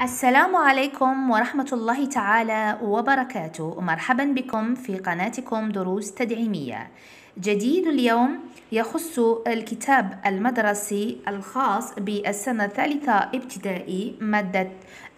السلام عليكم ورحمة الله تعالى وبركاته. مرحبا بكم في قناتكم دروس تدعيمية. جديد اليوم يخص الكتاب المدرسي الخاص بالسنة الثالثة ابتدائي مادة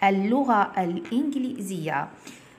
اللغة الإنجليزية.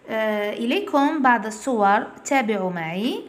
آه، إليكم بعض الصور. تابعوا معي.